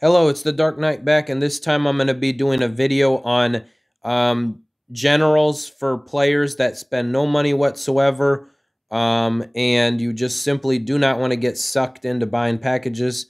Hello, it's the Dark Knight back, and this time I'm going to be doing a video on um, generals for players that spend no money whatsoever, um, and you just simply do not want to get sucked into buying packages.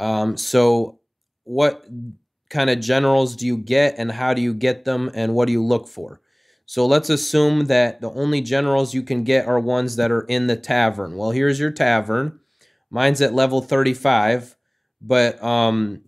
Um, so, what kind of generals do you get, and how do you get them, and what do you look for? So, let's assume that the only generals you can get are ones that are in the tavern. Well, here's your tavern. Mine's at level 35 but um,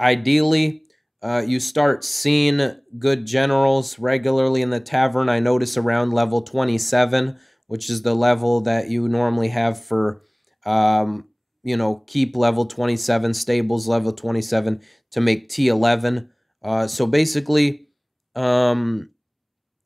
Ideally, uh, you start seeing good generals regularly in the tavern. I notice around level 27, which is the level that you normally have for, um, you know, keep level 27, stables level 27 to make T11. Uh, so basically, um,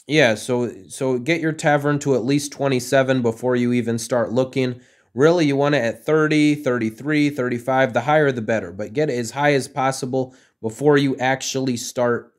yeah, so so get your tavern to at least 27 before you even start looking. Really, you want it at 30, 33, 35. The higher, the better. But get it as high as possible before you actually start.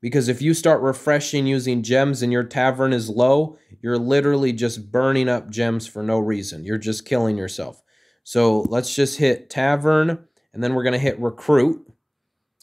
Because if you start refreshing using gems and your tavern is low, you're literally just burning up gems for no reason. You're just killing yourself. So let's just hit tavern and then we're going to hit recruit.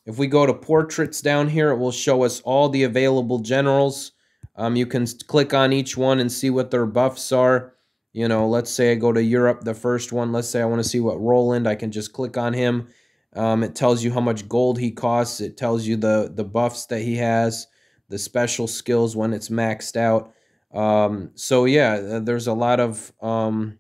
If we go to portraits down here, it will show us all the available generals. Um, you can click on each one and see what their buffs are. You know, let's say I go to Europe, the first one. Let's say I want to see what Roland. I can just click on him. Um, it tells you how much gold he costs. It tells you the the buffs that he has, the special skills when it's maxed out. Um, so yeah, uh, there's a lot of. Um,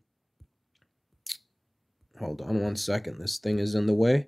hold on one second. This thing is in the way.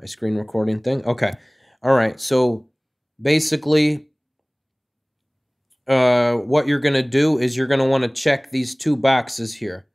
My screen recording thing. Okay. All right. So basically, uh, what you're going to do is you're going to want to check these two boxes here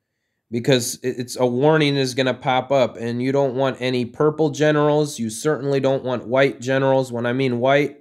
because it's a warning is going to pop up and you don't want any purple generals. You certainly don't want white generals. When I mean white,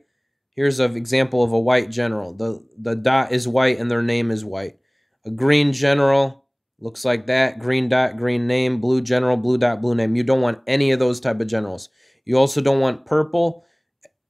here's an example of a white general. The, the dot is white and their name is white. A green general looks like that. Green dot, green name. Blue general, blue dot, blue name. You don't want any of those type of generals. You also don't want purple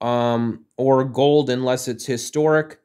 um, or gold unless it's historic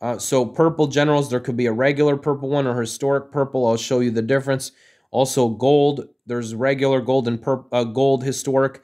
uh, so purple generals, there could be a regular purple one or historic purple. I'll show you the difference. Also gold, there's regular gold and uh, gold historic.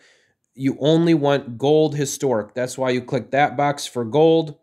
You only want gold historic. That's why you click that box for gold.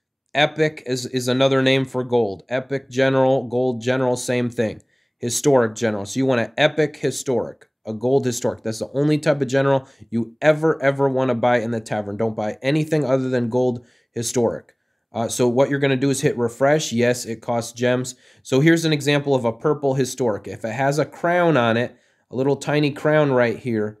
Epic is, is another name for gold. Epic general, gold general, same thing. Historic general. So you want an epic historic, a gold historic. That's the only type of general you ever, ever want to buy in the tavern. Don't buy anything other than gold historic. Uh, so what you're going to do is hit refresh. Yes, it costs gems. So here's an example of a purple historic. If it has a crown on it, a little tiny crown right here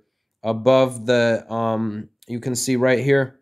above the, um, you can see right here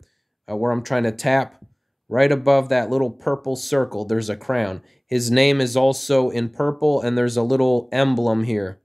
uh, where I'm trying to tap, right above that little purple circle, there's a crown. His name is also in purple and there's a little emblem here.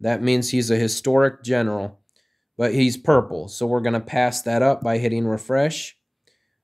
That means he's a historic general, but he's purple. So we're going to pass that up by hitting refresh.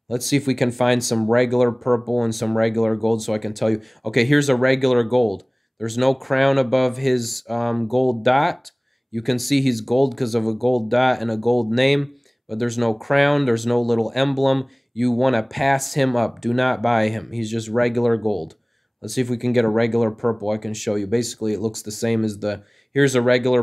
Let's see if we can find some regular purple and some regular gold so I can tell you. Okay, here's a regular gold. There's no crown above his um, gold dot. You can see he's gold because of a gold dot and a gold name, but there's no crown. There's no little emblem. You want to pass him up. Do not buy him. He's just regular gold. Let's see if we can get a regular purple. I can show you. Basically, it looks the same as the... Here's a regular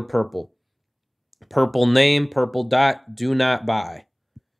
purple. Purple name, purple dot. Do not buy.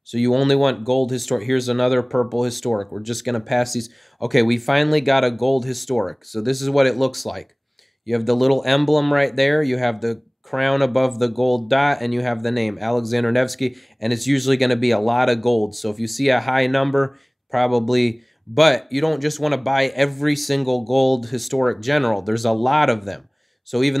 So you only want gold historic. Here's another purple historic. We're just going to pass these. Okay, we finally got a gold historic. So this is what it looks like. You have the little emblem right there. You have the crown above the gold dot, and you have the name, Alexander Nevsky, and it's usually going to be a lot of gold. So if you see a high number, probably, but you don't just want to buy every single gold historic general. There's a lot of them. So even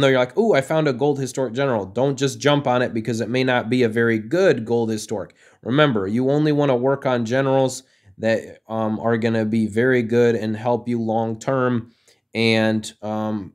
though you're like, oh, I found a gold historic general, don't just jump on it because it may not be a very good gold historic. Remember, you only want to work on generals that um, are going to be very good and help you long term. And, um,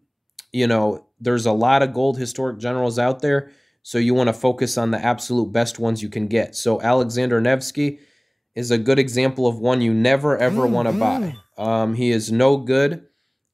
you know, there's a lot of gold historic generals out there. So you want to focus on the absolute best ones you can get. So Alexander Nevsky is a good example of one you never ever mm-hmm. want to buy. Um, he is no good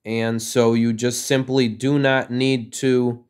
and so you just simply do not need to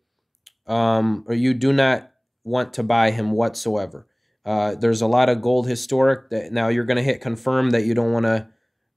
um, or you do not want to buy him whatsoever uh, there's a lot of gold historic that now you're going to hit confirm that you don't want to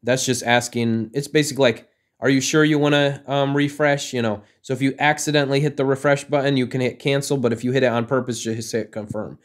that's just asking it's basically like are you sure you want to um, refresh you know so if you accidentally hit the refresh button you can hit cancel but if you hit it on purpose just hit confirm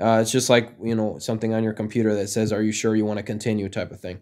Uh, it's just like you know something on your computer that says, "Are you sure you want to continue?" type of thing.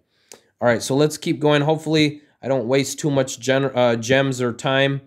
All right, so let's keep going. Hopefully, I don't waste too much gen- uh, gems or time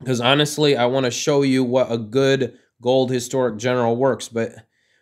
because honestly, I want to show you what a good gold historic general works. But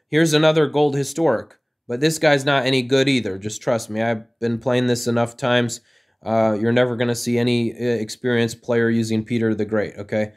here's another gold historic. But this guy's not any good either. Just trust me. I've been playing this enough times. Uh, you're never going to see any uh, experienced player using Peter the Great, okay?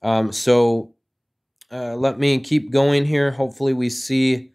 Um, so uh, let me keep going here. Hopefully we see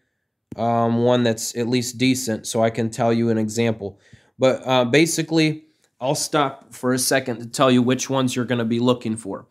um, one that's at least decent so I can tell you an example. But uh, basically, I'll stop for a second to tell you which ones you're going to be looking for.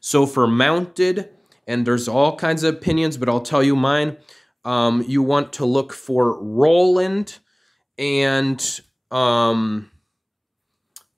So for mounted, and there's all kinds of opinions, but I'll tell you mine um, you want to look for Roland and, um,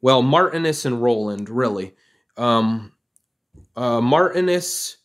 well, Martinus and Roland, really. Um, uh, Martinus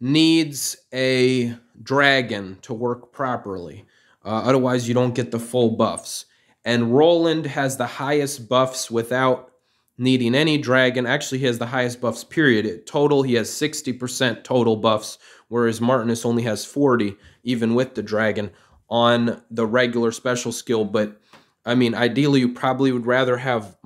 needs a dragon to work properly. Uh, otherwise, you don't get the full buffs. And Roland has the highest buffs without needing any dragon. Actually, he has the highest buffs, period. Total, he has 60% total buffs whereas Martinus only has 40, even with the dragon, on the regular special skill. But I mean, ideally, you probably would rather have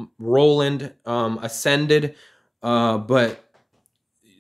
Roland um, ascended, uh, but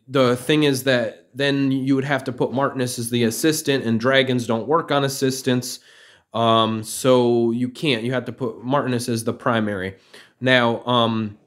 the thing is that then you would have to put Martinus as the assistant, and dragons don't work on assistants. Um, so you can't. You have to put Martinus as the primary. Now, um,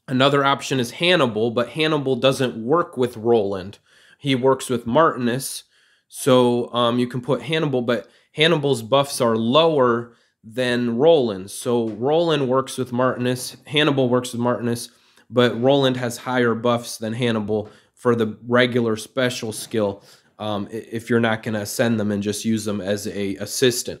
another option is Hannibal, but Hannibal doesn't work with Roland he works with Martinus. So um, you can put Hannibal, but Hannibal's buffs are lower than Roland. So Roland works with Martinus, Hannibal works with Martinus, but Roland has higher buffs than Hannibal for the regular special skill um, if you're not going to send them and just use them as a assistant.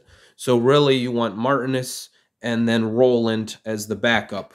So really you want Martinus and then Roland as the backup.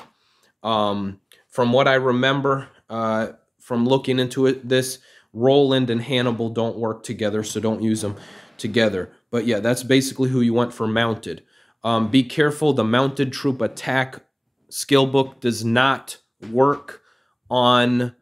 Um, from what I remember uh, from looking into it, this Roland and Hannibal don't work together, so don't use them together. But yeah, that's basically who you want for mounted. Um, be careful, the mounted troop attack skill book does not work on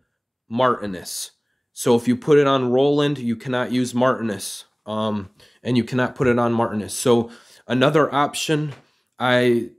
Martinus. So if you put it on Roland, you cannot use Martinus. Um, and you cannot put it on Martinus. So another option I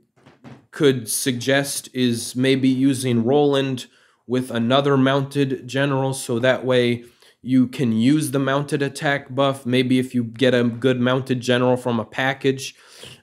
could suggest is maybe using Roland with another mounted general so that way you can use the mounted attack buff. Maybe if you get a good mounted general from a package.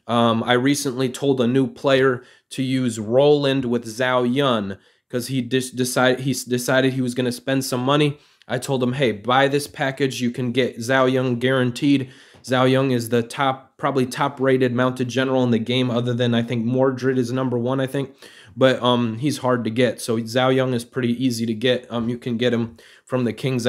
Um, I recently told a new player to use Roland with Zhao Yun because he decided he decided he was going to spend some money. I told him, hey, buy this package. You can get Zhao Yun guaranteed. Zhao Yun is the top, probably top rated mounted general in the game, other than I think Mordred is number one, I think but um, he's hard to get. So Zhao Yun is pretty easy to get. Um, you can get him from the King's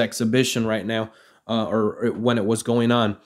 exhibition right now, uh, or, or when it was going on.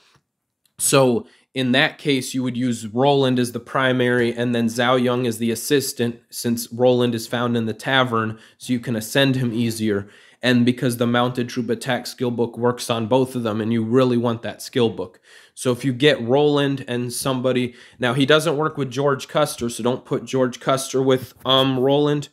So in that case, you would use Roland as the primary and then Zhao Yun as the assistant, since Roland is found in the tavern, so you can ascend him easier. And because the mounted troop attack skill book works on both of them, and you really want that skill book. So if you get Roland and somebody, now he doesn't work with George Custer, so don't put George Custer with um Roland.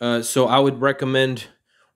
Uh, so I would recommend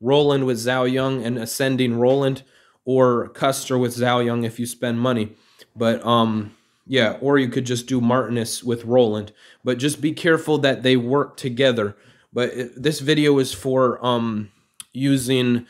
Roland with Zhao Yun and ascending Roland, or Custer with Zhao Yun if you spend money. But um yeah, or you could just do Martinus with Roland. But just be careful that they work together. But this video is for um using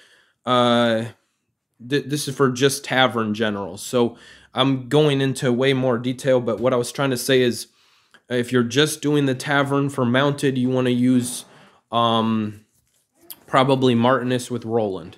uh th- this is for just tavern generals. So I'm going into way more detail, but what I was trying to say is if you're just doing the tavern for mounted, you want to use um, probably Martinus with Roland.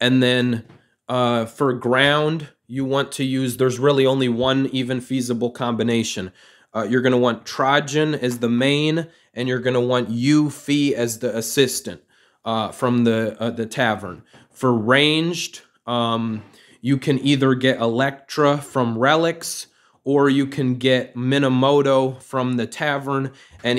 And then uh, for ground, you want to use, there's really only one even feasible combination. Uh, you're going to want Trajan as the main, and you're going to want Yue Fei as the assistant uh, from the uh, the tavern. For ranged, um, you can either get Electra from Relics or you can get Minamoto from the tavern. And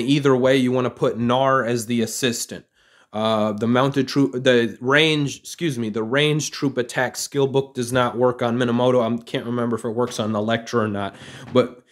either way, you want to put Nar as the assistant. Uh, the mounted troop, the range, excuse me, the range troop attack skill book does not work on Minamoto. I can't remember if it works on Electra or not, but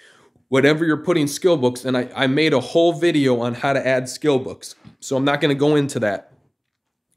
whatever you're putting skill books, and I, I made a whole video on how to add skill books, so I'm not going to go into that.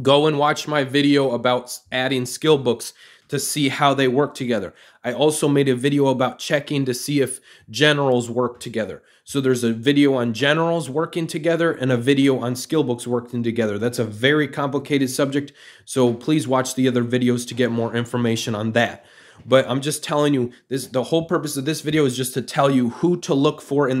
Go and watch my video about adding skill books to see how they work together. I also made a video about checking to see if generals work together. So there's a video on generals working together and a video on skill books working together. That's a very complicated subject, so please watch the other videos to get more information on that. But I'm just telling you, this the whole purpose of this video is just to tell you who to look for in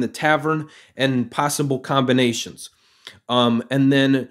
the tavern and possible combinations. Um, and then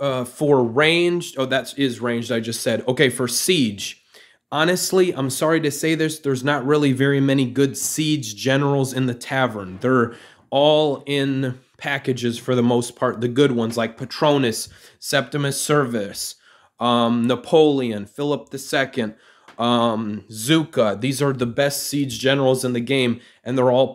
uh, for ranged, oh, that is ranged, I just said. Okay, for siege, honestly, I'm sorry to say this, there's not really very many good siege generals in the tavern. They're all in packages for the most part, the good ones like Patronus, Septimius Severus, um, Napoleon, Philip II, um, Zuka. These are the best siege generals in the game, and they're all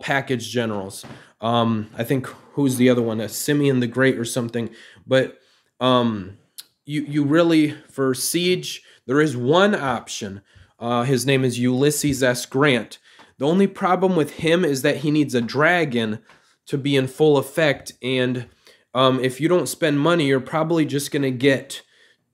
package generals. Um, I think who's the other one? A Simeon the Great or something. But um, you you really for siege there is one option. Uh, his name is Ulysses S. Grant. The only problem with him is that he needs a dragon to be in full effect, and um, if you don't spend money, you're probably just gonna get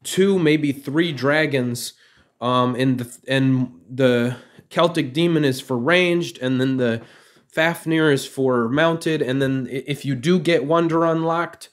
two, maybe three dragons um, and the and the Celtic Demon is for ranged, and then the Fafnir is for mounted, and then if you do get Wonder unlocked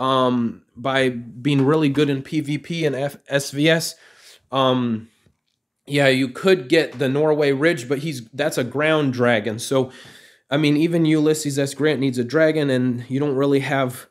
um, by being really good in PvP and F- SVS, um, yeah, you could get the Norway Ridge, but he's that's a ground dragon. So, I mean, even Ulysses S. Grant needs a dragon, and you don't really have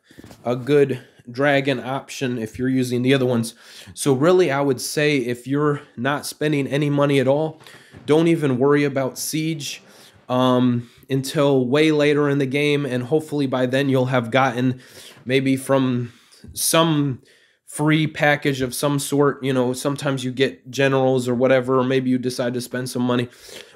a good dragon option if you're using the other ones. So really, I would say if you're not spending any money at all, don't even worry about Siege um, until way later in the game. And hopefully by then you'll have gotten maybe from some free package of some sort. You know, sometimes you get generals or whatever, or maybe you decide to spend some money.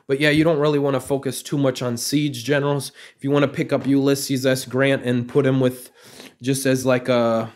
But yeah, you don't really want to focus too much on siege generals. If you want to pick up Ulysses S. Grant and put him with just as like a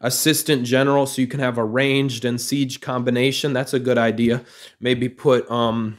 assistant general so you can have a ranged and siege combination that's a good idea maybe put um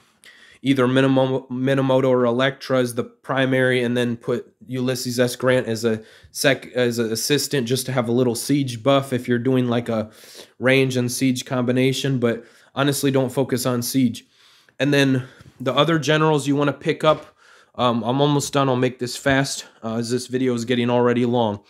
either Minamoto or Electra as the primary, and then put Ulysses S. Grant as a sec as an assistant, just to have a little siege buff if you're doing like a range and siege combination. But honestly, don't focus on siege. And then the other generals you want to pick up. Um, I'm almost done. I'll make this fast, uh, as this video is getting already long.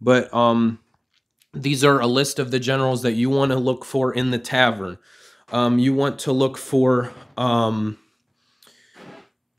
But um, these are a list of the generals that you want to look for in the tavern. Um, you want to look for um,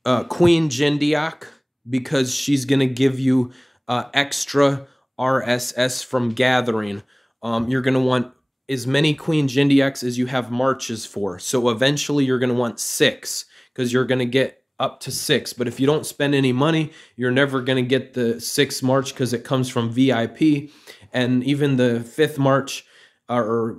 uh, Queen Jindiak because she's going to give you uh, extra RSS from gathering. Um, you're going to want as many Queen Jindiaks as you have marches for. So eventually you're going to want six because you're going to get up to six. But if you don't spend any money, you're never going to get the sixth march because it comes from VIP. And even the fifth march, or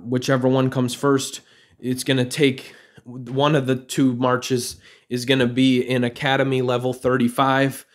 whichever one comes first, it's going to take one of the two marches is going to be in Academy level 35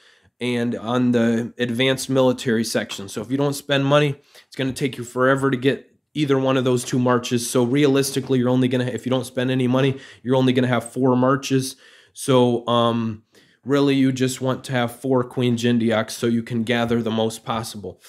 and on the advanced military section. So if you don't spend money, it's going to take you forever to get either one of those two marches. So realistically, you're only going to, if you don't spend any money, you're only going to have four marches. So um, really, you just want to have four Queen Jindiaks so you can gather the most possible.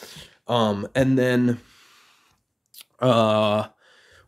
Um, and then, uh,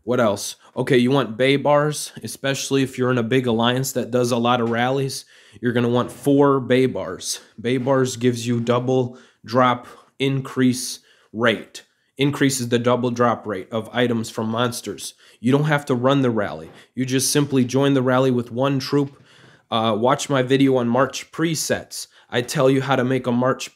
what else? Okay, you want Baibars, especially if you're in a big alliance that does a lot of rallies. You're going to want four Baibars. Bay bars gives you double drop increase rate increases the double drop rate of items from monsters. You don't have to run the rally. You just simply join the rally with one troop uh, watch my video on March presets. I tell you how to make a March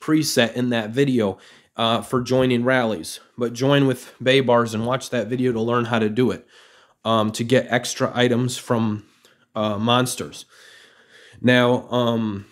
preset in that video uh, for joining rallies. But join with Baibars and watch that video to learn how to do it um, to get extra items from uh, monsters. Now, um,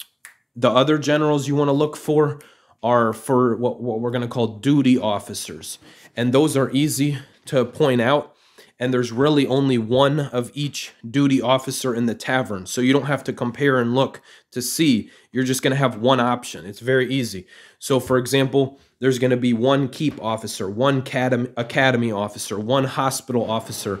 the other generals you want to look for are for what, what we're going to call duty officers. And those are easy to point out and there's really only one of each duty officer in the tavern. So you don't have to compare and look to see. You're just going to have one option. It's very easy. So, for example, there's going to be one keep officer, one academy officer, one hospital officer,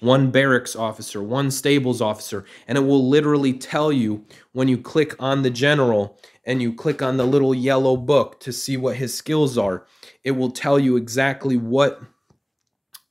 one barracks officer, one stables officer, and it will literally tell you when you click on the general and you click on the little yellow book to see what his skills are. It will tell you exactly what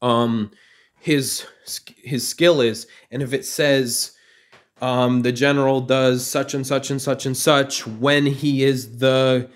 um his his skill is and if it says um, the general does such and such and such and such when he is the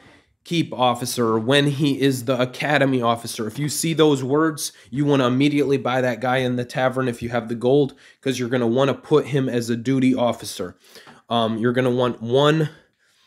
keep officer when he is the academy officer if you see those words you want to immediately buy that guy in the tavern if you have the gold because you're going to want to put him as a duty officer um, you're going to want one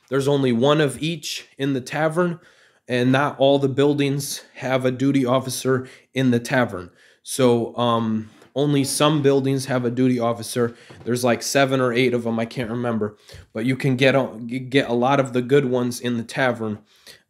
there's only one of each in the tavern and not all the buildings have a duty officer in the tavern. So um, only some buildings have a duty officer. There's like seven or eight of them. I can't remember, but you can get a, get a lot of the good ones in the tavern.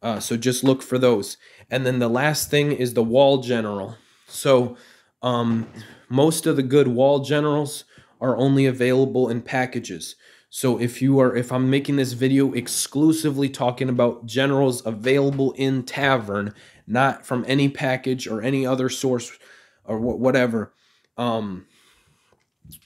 Uh, so just look for those. And then the last thing is the wall general. So um, most of the good wall generals are only available in packages. So if you are if I'm making this video exclusively talking about generals available in tavern, not from any package or any other source or whatever, um,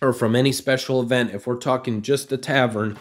or from any special event, if we're talking just the tavern,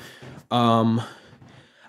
um,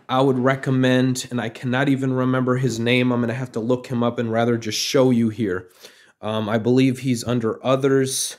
I would recommend, and I cannot even remember his name. I'm gonna have to look him up and rather just show you here. Um, I believe he's under others.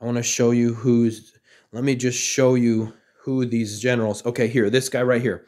I want to show you who's. Let me just show you who these generals. Okay, here, this guy right here.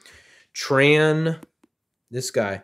Tran, this guy.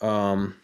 Um,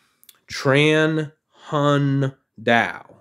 Tran Hung Dao.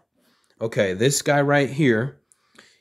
Okay, this guy right here.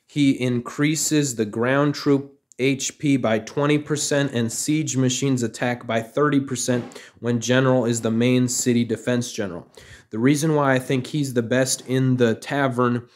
He increases the ground troop HP by 20% and siege machines attack by 30% when general is the main city defense general. The reason why I think he's the best in the tavern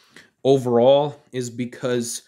overall is because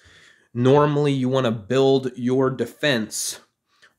normally you want to build your defense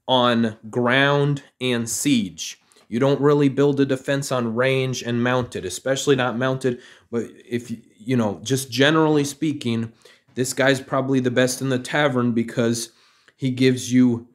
on ground and siege. You don't really build a defense on range and mounted, especially not mounted. But if you know, just generally speaking, this guy's probably the best in the tavern because he gives you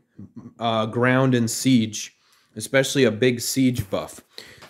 uh, ground and siege, especially a big siege buff.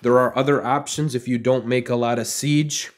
There are other options if you don't make a lot of siege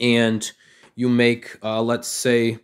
and you make, uh, let's say,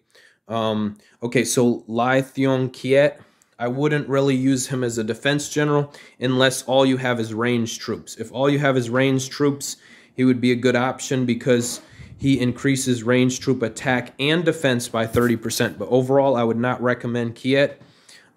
um, okay, so Ly Thuong Kiet, I wouldn't really use him as a defense general unless all you have is ranged troops. If all you have is ranged troops, he would be a good option because he increases ranged troop attack and defense by 30%. But overall, I would not recommend Kiet.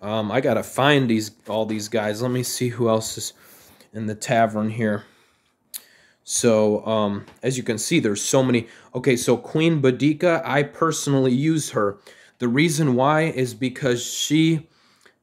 Um, I gotta find these all these guys. Let me see who else is in the tavern here. So um, as you can see, there's so many. Okay, so Queen Boudica, I personally use her. The reason why is because she,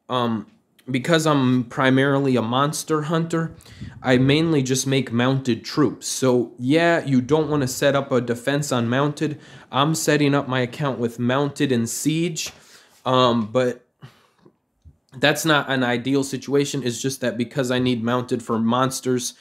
um, because I'm primarily a monster hunter, I mainly just make mounted troops. So yeah, you don't want to set up a defense on mounted. I'm setting up my account with mounted and siege, um, but that's not an ideal situation. It's just that because I need mounted for monsters,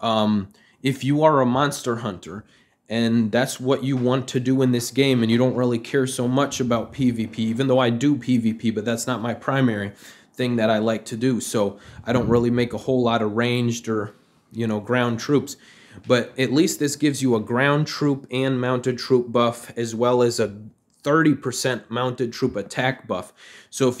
um, if you are a monster hunter and that's what you want to do in this game and you don't really care so much about PvP, even though I do PvP, but that's not my primary thing that I like to do. So I don't really make a whole lot of ranged or, you know, ground troops. But at least this gives you a ground troop and mounted troop buff as well as a 30% mounted troop attack buff. So if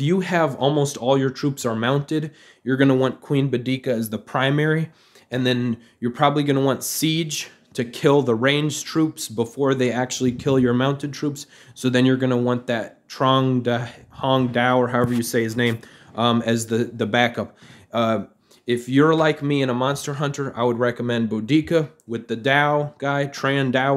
you have almost all your troops are mounted, you're going to want Queen Boudica as the primary and then you're probably going to want siege to kill the ranged troops before they actually kill your mounted troops. So then you're going to want that Trong Da Hong Dao, or however you say his name, um, as the, the backup. Uh, if you're like me and a monster hunter, I would recommend Boudica with the Dao guy, Tran Dao,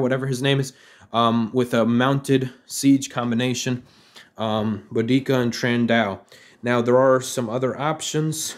whatever his name is, um, with a mounted siege combination. Um, Boudica and Tran Dao. Now, there are some other options.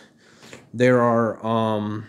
There are... Um,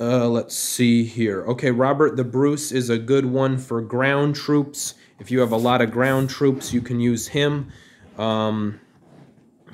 uh, let's see here. Okay, Robert the Bruce is a good one for ground troops. If you have a lot of ground troops, you can use him. Um,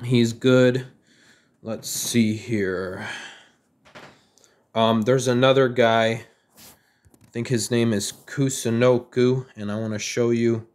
he's good. Let's see here. Um, there's another guy. I think his name is Kusunoki, and I want to show you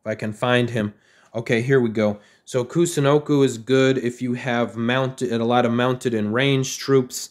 if I can find him. Okay, here we go. So Kusunoki is good if you have mounted a lot of mounted and ranged troops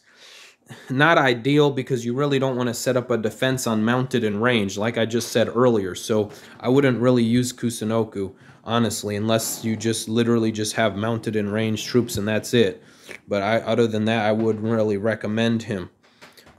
not ideal because you really don't want to set up a defense on mounted and range, like I just said earlier. So I wouldn't really use Kusunoki, honestly, unless you just literally just have mounted and range troops and that's it. But I, other than that, I wouldn't really recommend him.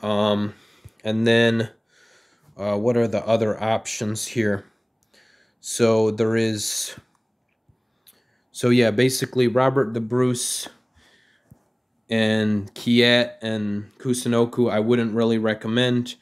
Um, and then Uh, what are the other options here? So there is. So yeah, basically Robert the Bruce and Kiet and Kusunoki I wouldn't really recommend.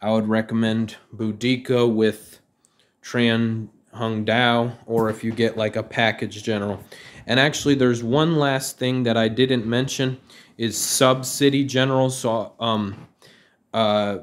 I would recommend Boudica with Tran Hung Dao, or if you get like a package general. And actually, there's one last thing that I didn't mention is sub city generals. So, um, uh,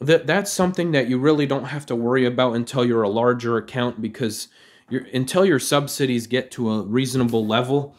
that that's something that you really don't have to worry about until you're a larger account because you're, until your sub cities get to a reasonable level,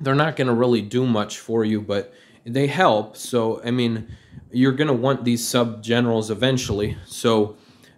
they're not going to really do much for you, but they help. So, I mean, you're going to want these sub generals eventually. So,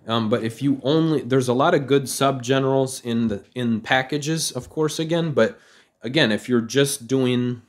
um, but if you only, there's a lot of good sub generals in the in packages, of course, again. But again, if you're just doing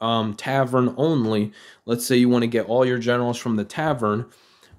um, tavern only, let's say you want to get all your generals from the tavern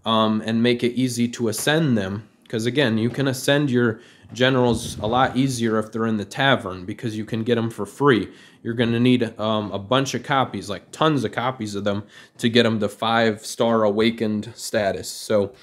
um, and make it easy to ascend them, because again, you can ascend your generals a lot easier if they're in the tavern because you can get them for free. You're going to need um, a bunch of copies, like tons of copies of them, to get them to five star awakened status. So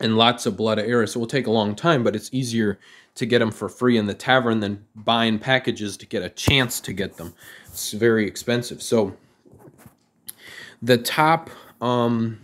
and lots of blood of Ares. It will take a long time, but it's easier to get them for free in the tavern than buying packages to get a chance to get them. It's very expensive. So the top um,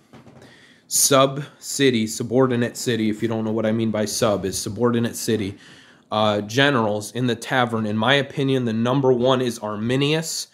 sub city, subordinate city, if you don't know what I mean by sub, is subordinate city. Uh, generals in the tavern, in my opinion, the number one is Arminius.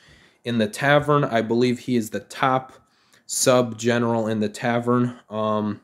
In the tavern, I believe he is the top sub general in the tavern. Um,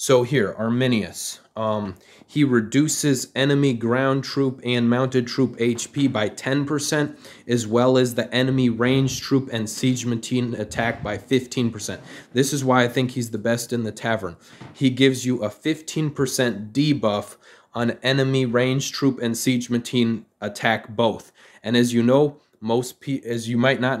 so here, Arminius. Um, he reduces enemy ground troop and mounted troop HP by 10%, as well as the enemy ranged troop and siege machine attack by 15%. This is why I think he's the best in the tavern. He gives you a 15% debuff on enemy ranged troop and siege machine attack both. And as you know, most P as you might not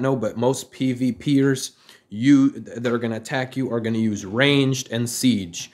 know, but most PvPers you that are going to attack you are going to use ranged and siege.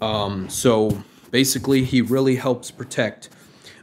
Um, so basically, he really helps protect.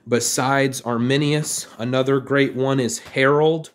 Besides Arminius, another great one is Harold.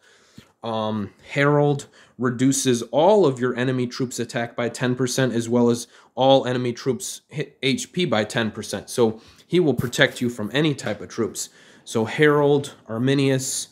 Um, Harold reduces all of your enemy troops attack by 10% as well as all enemy troops HP by 10%. So he will protect you from any type of troops. So Harold, Arminius,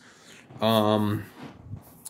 um,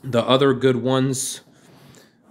the other good ones,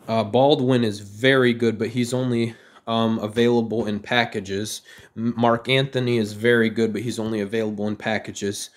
uh, Baldwin is very good, but he's only um, available in packages. Mark Anthony is very good, but he's only available in packages.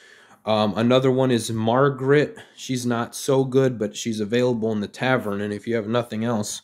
Um, another one is Margaret. She's not so good, but she's available in the tavern. And if you have nothing else,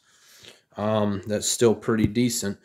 um, that's still pretty decent.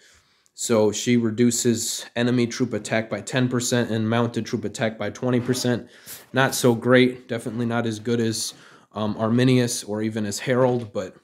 So she reduces enemy troop attack by 10% and mounted troop attack by 20%. Not so great. Definitely not as good as um, Arminius or even as Harold, but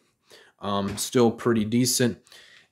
um, still pretty decent.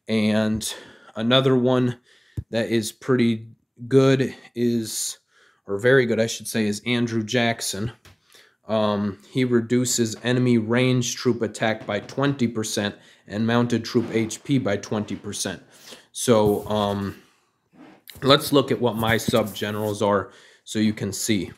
And another one that is pretty good is, or very good, I should say, is Andrew Jackson. Um, he reduces enemy range troop attack by 20% and mounted troop HP by 20%. So um, let's look at what my sub generals are so you can see.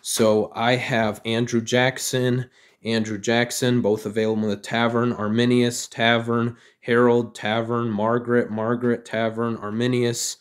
So I have Andrew Jackson Andrew Jackson, both available in the Tavern, Arminius, Tavern, Harold, Tavern, Margaret, Margaret, Tavern, Arminius,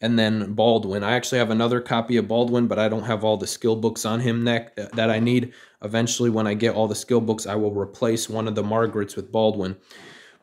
and then Baldwin. I actually have another copy of Baldwin, but I don't have all the skill books on him that, that I need. Eventually, when I get all the skill books, I will replace one of the Margarets with Baldwin.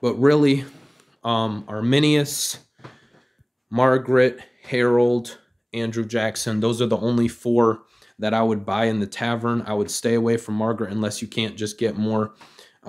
But really, um, Arminius, Margaret, Harold, Andrew Jackson, those are the only four that I would buy in the tavern. I would stay away from Margaret unless you can't just get more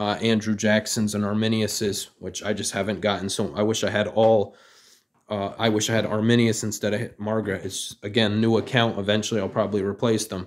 uh, Andrew Jacksons and Arminiuses, which I just haven't gotten. So I wish I had all. Uh, I wish I had Arminius instead of Margaret. It's again new account. Eventually, I'll probably replace them.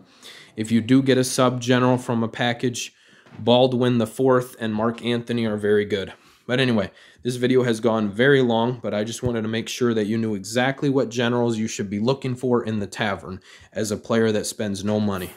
If you do get a sub general from a package, Baldwin the Fourth and Mark Anthony are very good. But anyway, this video has gone very long, but I just wanted to make sure that you knew exactly what generals you should be looking for in the tavern as a player that spends no money.